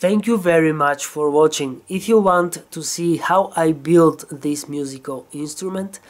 Thank you very much for watching. If you want to see how I built this musical instrument,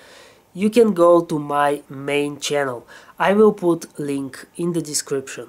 you can go to my main channel. I will put link in the description.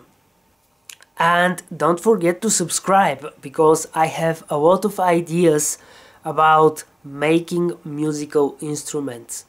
And don't forget to subscribe because I have a lot of ideas about making musical instruments.